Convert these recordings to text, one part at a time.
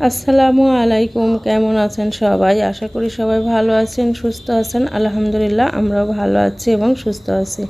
আসসালামু আলাইকুম, কেমন আছেন সবাই? আশা করি সবাই ভালো আছেন, সুস্থ আছেন। আলহামদুলিল্লাহ, আমরাও ভালো আছি এবং সুস্থ আছি।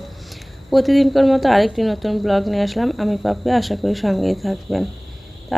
প্রতিদিনকার মতো আরেকটি নতুন ব্লগ নিয়ে আসলাম। আমি পাপি আশা করি সঙ্গেই থাকবেন।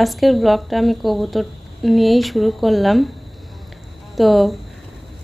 আজকের ব্লগটা আমি কবুতর নিয়েই শুরু করলাম। তো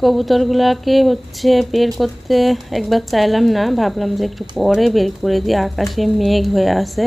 কবুতরগুলোকে হচ্ছে বের করতে একবার চাইলাম না। ভাবলাম যে একটু পরে বের করে দিই। আকাশে মেঘ হয়ে আছে।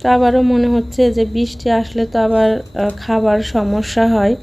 তো আবারও মনে হচ্ছে যে বৃষ্টি আসলে তো আবার খাবার সমস্যা হয়।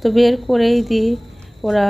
তো বের করেই দিই, ওরা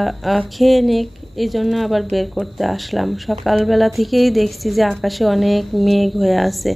খেয়ে নিক এই জন্য আবার বের করতে আসলাম। সকালবেলা থেকেই দেখছি যে আকাশে অনেক মেঘ হয়ে আছে।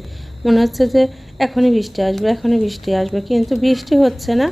মনে হচ্ছে যে এখনই বৃষ্টি আসবে, এখনই বৃষ্টি আসবে, কিন্তু বৃষ্টি হচ্ছে না,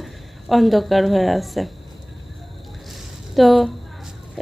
অন্ধকার হয়ে আছে। তো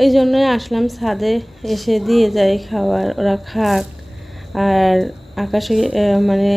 এই জন্যই আসলাম ছাদে, এসে দিয়ে যাই খাবার, ওরা খাক। আর আকাশে মানে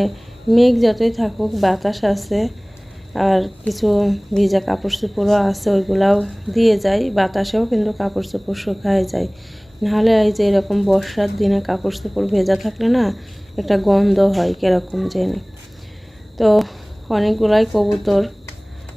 মেঘ যতই থাকুক, বাতাস আছে, আর কিছু ভিজা কাপড় চোপড়ও আছে, ওইগুলাও দিয়ে যাই বাতাসেও কিন্তু কাপড় চোপড় শুকায় যায়। নাহলে এই যে এরকম বর্ষার দিনে কাপড় চোপড় ভেজা থাকলে না, একটা গন্ধ হয় কীরকম জেনে। তো অনেকগুলাই কবুতর,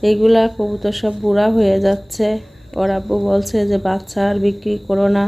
এইগুলা কবুতর সব বুড়া হয়ে যাচ্ছে। ওর আব্বু বলছে যে, বাচ্চা আর বিক্রি করো না।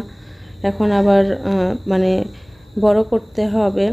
এখন আবার মানে বড় করতে হবে।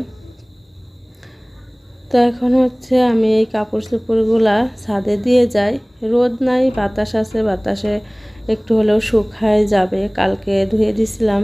তো এখন হচ্ছে আমি এই কাপড় চোপড়গুলা ছাদে দিয়ে যাই। রোদ নাই, বাতাস আছে, বাতাসে একটু হলেও শুকায় যাবে। কালকে ধুয়ে দিছিলাম,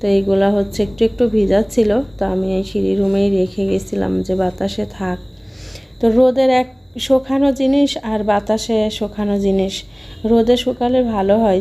তো এইগুলা হচ্ছে একটু একটু ভিজা ছিল তো আমি এই সিঁড়ি রুমেই রেখে গেছিলাম যে বাতাসে থাক। তো রোদের এক শুকানো জিনিস আর বাতাসে শুকানো জিনিস। রোদে শুকালে ভালো হয়,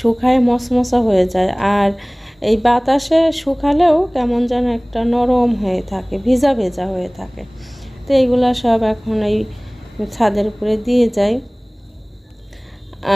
শুকায় মশমশা হয়ে যায়। আর এই বাতাসে শুকালেও কেমন যেন একটা নরম হয়ে থাকে, ভিজা ভেজা হয়ে থাকে। তো এইগুলো সব এখন এই ছাদের উপরে দিয়ে যাই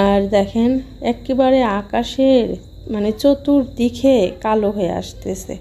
আর দেখেন, একেবারে আকাশের মানে চতুর্দিকে কালো হয়ে আসতেছে।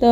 তো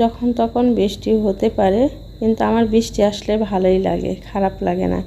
যখন তখন বৃষ্টি হতে পারে, কিন্তু আমার বৃষ্টি আসলে ভালোই লাগে, খারাপ লাগে না।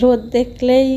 রোদ দেখলেই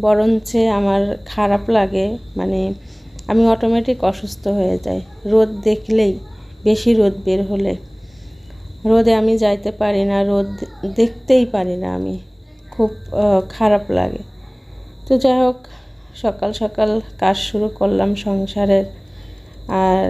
বরঞ্চে আমার খারাপ লাগে মানে আমি অটোমেটিক অসুস্থ হয়ে যাই। রোদ দেখলেই, বেশি রোদ বের হলে। রোদে আমি যাইতে পারি না, রোদ দেখতেই পারি না আমি। খুব খারাপ লাগে। তো যাই হোক, সকাল সকাল কাজ শুরু করলাম সংসারের। আর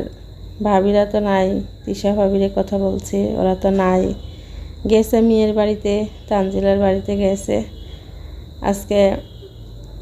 ভাবিরা তো নাই, তিশা ভাবির কথা বলছি, ওরা তো নাই। গেছে মেয়ের বাড়িতে, তানজিলার বাড়িতে গেছে। আজকে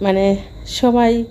মানে সময়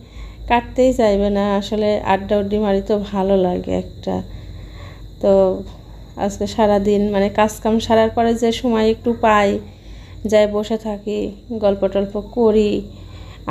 কাটতেই চাইবে না, আসলে আড্ডা উড্ডি মারি তো ভালো লাগে একটা। তো আজকে সারা দিন মানে কাজকাম সারার পরে যে সময় একটু পাই, যাই বসে থাকি, গল্প টল্প করি,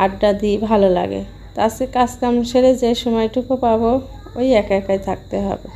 আড্ডা দিই, ভালো লাগে। তো আজকে কাজকাম সেরে যে সময়টুকু পাবো, ওই একা একাই থাকতে হবে।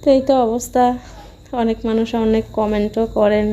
তো এই তো অবস্থা। অনেক মানুষ অনেক কমেন্টও করেন,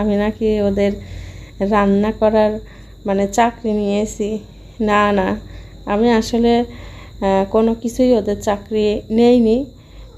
আমি নাকি ওদের রান্না করার মানে চাকরি নিয়েছি। না না, আমি আসলে কোনো কিছুই ওদের চাকরি নেইনি।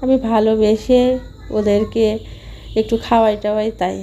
আমি ভালোবেসে ওদেরকে একটু খাওয়াই টাওয়াই তাই।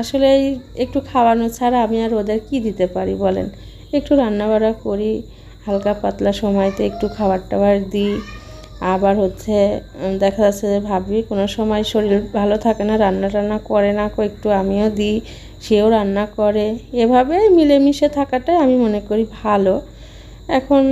আসলে এই একটু খাওয়ানো ছাড়া আমি আর ওদের কি দিতে পারি বলেন? একটু রান্নাবাড়া করি, হালকা পাতলা সময়তে একটু খাবার টাবার দিই। আবার হচ্ছে দেখা যাচ্ছে যে ভাবি কোনো সময় শরীর ভালো থাকে না, রান্না টান্না করে না, কো একটু আমিও দিই, সেও রান্না করে। এভাবে মিলেমিশে থাকাটাই আমি মনে করি ভালো। এখন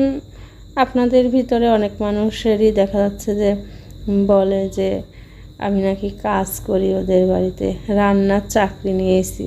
আপনাদের ভিতরে অনেক মানুষেরই দেখা যাচ্ছে যে বলে যে, আমি নাকি কাজ করি ওদের বাড়িতে, রান্নার চাকরি নিয়েছি।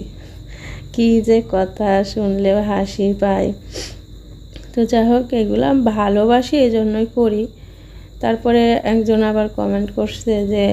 কী যে কথা, শুনলেও হাসি পায় তো যাই হোক, এগুলো ভালোবাসি এই জন্যই করি। তারপরে একজন আবার কমেন্ট করছে যে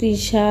তৃষা,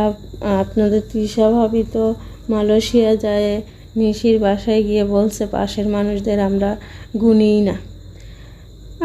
আপনাদের তৃষা ভাবি তো মালয়েশিয়া যায়, নিশির বাসায় গিয়ে বলছে, পাশের মানুষদের আমরা গুনিই না।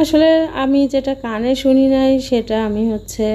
আসলে আমি যেটা কানে শুনি নাই, সেটা আমি হচ্ছে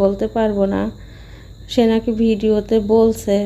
বলতে পারব না। সে নাকি ভিডিওতে বলছে,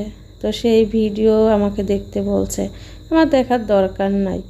তো সেই ভিডিও আমাকে দেখতে বলছে। আমার দেখার দরকার নাই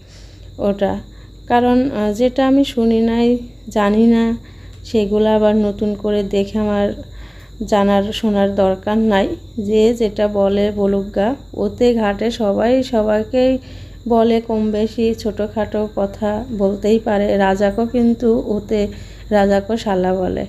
ওটা। কারণ যেটা আমি শুনি নাই, জানি না, সেগুলো আবার নতুন করে দেখে আমার জানার, শোনার দরকার নাই। যে যেটা বলে বলুক গা, ওতে ঘাটে সবাই সবাইকেই বলে কম বেশি ছোটোখাটো কথা বলতেই পারে। রাজাকও কিন্তু ওতে, রাজাকও শালা বলে।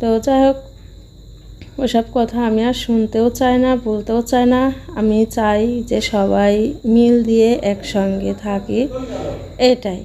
তো যাই হোক ওসব কথা আমি আর শুনতেও চাই না, বলতেও চাই না। আমি চাই যে সবাই মিল দিয়ে একসঙ্গে থাকি, এটাই।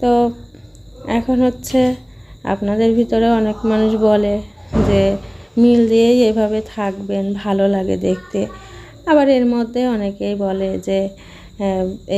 তো এখন হচ্ছে আপনাদের ভিতরে অনেক মানুষ বলে যে মিল দিয়েই এভাবে থাকবেন, ভালো লাগে দেখতে। আবার এর মধ্যে অনেকেই বলে যে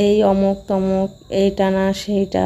এই অমুক তমুক, এইটা না, সেইটা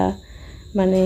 মানে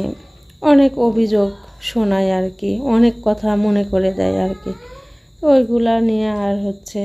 অনেক অভিযোগ শোনায় আর কি, অনেক কথা মনে করে দেয় আর কি। ওইগুলা নিয়ে আর হচ্ছে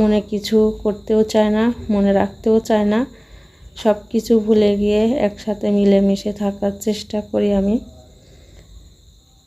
মনে কিছু করতেও চায় না, মনে রাখতেও চায় না। সব কিছু ভুলে গিয়ে একসাথে মিলেমিশে থাকার চেষ্টা করি আমি।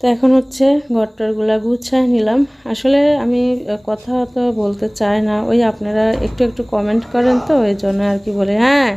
তো এখন হচ্ছে ঘরটরগুলা গুছায় নিলাম। আসলে আমি কথা তো বলতে চাই না। ওই আপনারা একটু একটু কমেন্ট করেন তো ওই জন্য আর কি বলে। হ্যাঁ?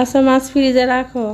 আচ্ছা মাছ ফ্রিজে রাখো।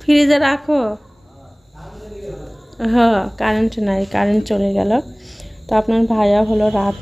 ফ্রিজে রাখো। হ্যাঁ কারেন্ট নাই কারেন্ট চলে গেল। তো আপনার ভাইয়া হলো রাত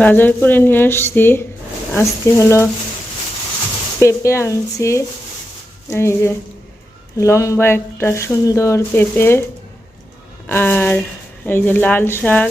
বাজার করে নিয়ে আসছি। আজকে হলো পেঁপে আনছি। এই যে লম্বা একটা সুন্দর পেঁপে আর এই যে লাল শাক।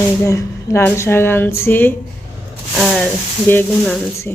এই যে লাল শাক আনছি আর বেগুন আনছি।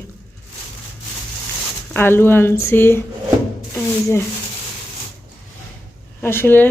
আলু আনছি। এই যে আসলে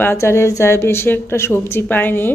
বাজারে যায় বেশি একটা সবজি পাইনি।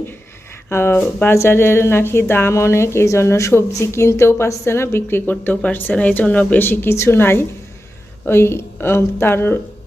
বাজারের নাকি দাম অনেক, এই জন্য সবজি কিনতেও পারছে না, বিক্রি করতেও পারছে না, এই জন্য বেশি কিছু নাই। ওই তার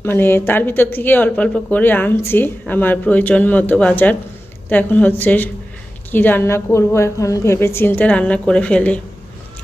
মানে তার ভিতর থেকে অল্প অল্প করে আনছি আমার প্রয়োজন মতো বাজার। তো এখন হচ্ছে কি রান্না করব এখন ভেবে চিন্তে রান্না করে ফেলি।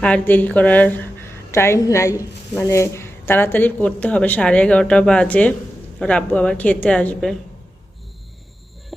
আর দেরি করার টাইম নাই মানে তাড়াতাড়ি করতে হবে, সাড়ে এগারোটা বাজে। ওর আব্বু আবার খেতে আসবে।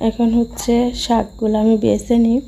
এখন হচ্ছে শাকগুলো আমি বেছে নিই।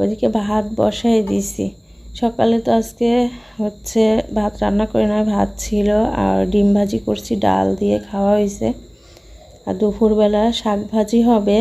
ওদিকে ভাত বসাই দিছি। সকালে তো আজকে হচ্ছে ভাত রান্না করে না ভাত ছিল আর ডিম ভাজি করছি, ডাল দিয়ে খাওয়া হয়েছে। আর দুপুরবেলা শাক ভাজি হবে,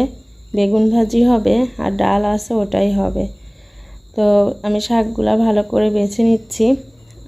বেগুন ভাজি হবে আর ডাল আছে ওটাই হবে। তো আমি শাকগুলা ভালো করে বেছে নিচ্ছি।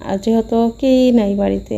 আর যেহেতু কেই নাই বাড়িতে,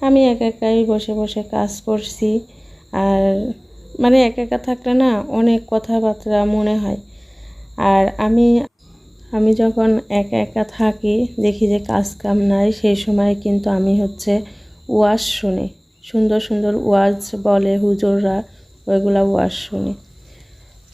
আমি একা একাই বসে বসে কাজ করছি। আর মানে একা একা থাকলে না অনেক কথাবার্তা মনে হয়। আর আমি আমি যখন একা একা থাকি, দেখি যে কাজ কাম নাই, সেই সময় কিন্তু আমি হচ্ছে ওয়াজ শুনি। সুন্দর সুন্দর ওয়াজ বলে হুজুররা, ওইগুলা ওয়াজ শুনি।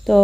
তো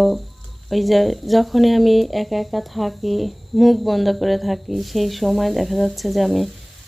ওই যে যখনই আমি একা একা থাকি, মুখ বন্ধ করে থাকি, সেই সময় দেখা যাচ্ছে যে আমি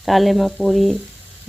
কালেমা পড়ি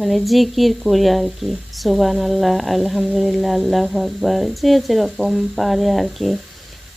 মানে জিকির করি আর কি। সুবান আল্লাহ আলহামদুলিল্লাহ, আল্লাহ আকবার, যে যেরকম পারে আর কি।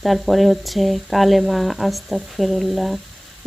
তারপরে হচ্ছে কালেমা আস্তাক ফেরুল্লাহ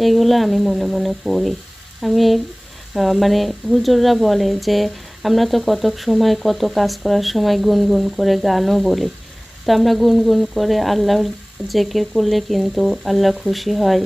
এগুলো আমি মনে মনে পড়ি। আমি মানে হুজুররা বলে যে আমরা তো কত সময় কত কাজ করার সময় গুনগুন করে গানও বলি। তো আমরা গুনগুন করে আল্লাহর জেকের করলে কিন্তু আল্লাহ খুশি হয়।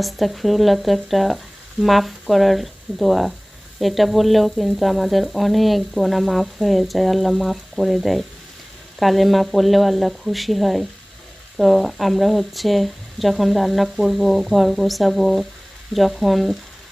আস্তাক ফিরুল্লাহ তো একটা মাফ করার দোয়া। এটা বললেও কিন্তু আমাদের অনেক গোনা মাফ হয়ে যায়, আল্লাহ মাফ করে দেয়। কালেমা পড়লেও আল্লাহ খুশি হয়। তো আমরা হচ্ছে যখন রান্না করব, ঘর গোছাবো, যখন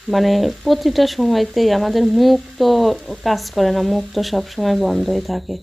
মানে প্রতিটা সময়তেই আমাদের মুখ তো কাজ করে না, মুখ তো সব সময় বন্ধই থাকে।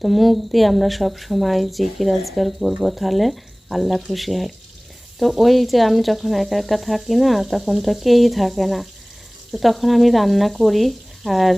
তো মুখ দিয়ে আমরা সব সময় জিকির আজগার করব, তাহলে আল্লাহ খুশি হয়। তো ওই যে আমি যখন একা একা থাকি না, তখন তো কেউই থাকে না। তো তখন আমি রান্না করি আর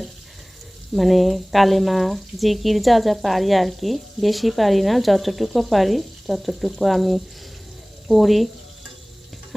মানে কালেমা, জিকির যা যা পারি আর কি, বেশি পারি না, যতটুকু পারি ততটুকু আমি পড়ি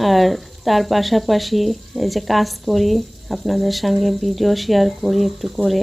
আর তার পাশাপাশি এই যে কাজ করি, আপনাদের সঙ্গে ভিডিও শেয়ার করি একটু করে।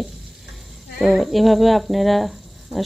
তো এভাবে আপনারা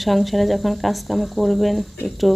সংসারে যখন কাজকাম করবেন, একটু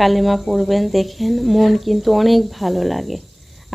কালিমা পড়বেন, দেখেন মন কিন্তু অনেক ভালো লাগে।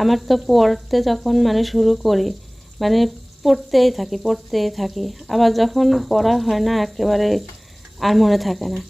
আমার তো পড়তে যখন মানে শুরু করি মানে পড়তেই থাকি পড়তেই থাকি। আবার যখন পড়া হয় না, একেবারে আর মনে থাকে না।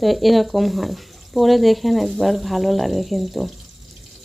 তো এরকম হয়। পড়ে দেখেন একবার ভালো লাগে কিন্তু।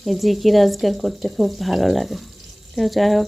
এই জিকির আজগার করতে খুব ভালো লাগে। তো যাই হোক,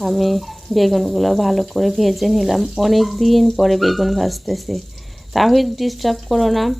আমি বেগুনগুলো ভালো করে ভেজে নিলাম। অনেক দিন পরে বেগুন ভাজতেছি। তাহলে ডিস্টার্ব করো না।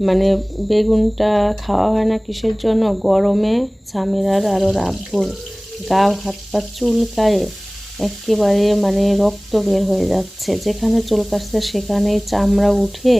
মানে বেগুনটা খাওয়া হয় না কিসের জন্য? গরমে স্বামীরার আরও রাব্বুর। গা হাত পা চুলকায়ে একেবারে মানে রক্ত বের হয়ে যাচ্ছে। যেখানে চুল কাটছে সেখানে চামড়া উঠে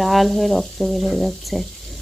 লাল হয়ে রক্ত বের হয়ে যাচ্ছে।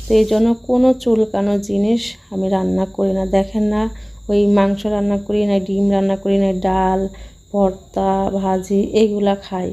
তো এই জন্য কোনো চুলকানো জিনিস আমি রান্না করি না। দেখেন না, ওই মাংস রান্না করি না, ডিম রান্না করি না, ডাল, ভর্তা, ভাজি এইগুলা খাই।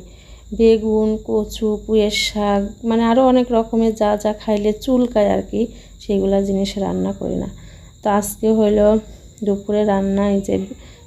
বেগুন, কচু, পুঁয়ের শাক মানে আরও অনেক রকমের যা যা খাইলে চুলকায় আর কি, সেগুলা জিনিস রান্না করি না। তো আজকে হলো দুপুরে রান্না, এই যে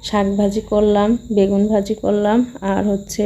শাক ভাজি করলাম, বেগুন ভাজি করলাম আর হচ্ছে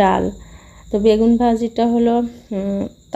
ডাল। তো বেগুন ভাজিটা হলো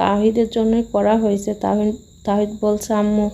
তাহিদের জন্যই করা হয়েছে। তাহিদ তাহিদ বলছে, আম্মু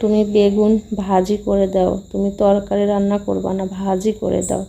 তুমি বেগুন ভাজি করে দাও। তুমি তরকারি রান্না করবা না, ভাজি করে দাও।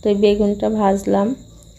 তো এই বেগুনটা ভাজলাম।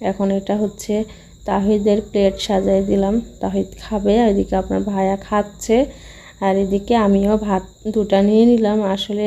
এখন এটা হচ্ছে তাহিদের প্লেট সাজাই দিলাম। তাহিদ খাবে আর এদিকে আপনার ভাইয়া খাচ্ছে। আর এদিকে আমিও ভাত দুটা নিয়ে নিলাম। আসলে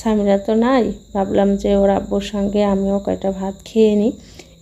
সামিরা তো নাই। ভাবলাম যে ওর আব্বুর সঙ্গে আমিও কয়টা ভাত খেয়ে নিই।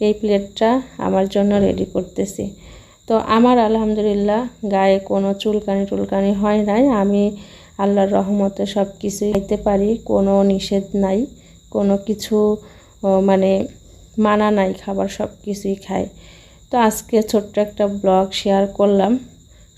এই প্লেটটা আমার জন্য রেডি করতেছি। তো আমার আলহামদুলিল্লাহ গায়ে কোনো চুলকানি টুলকানি হয় নাই। আমি আল্লাহর রহমতে সব কিছুই খাইতে পারি, কোনো নিষেধ নাই, কোনো কিছু মানে মানা নাই, খাবার সব কিছুই খাই। তো আজকে ছোট্ট একটা ব্লগ শেয়ার করলাম।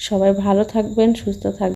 সবাই ভালো থাকবেন, সুস্থ থাকবেন।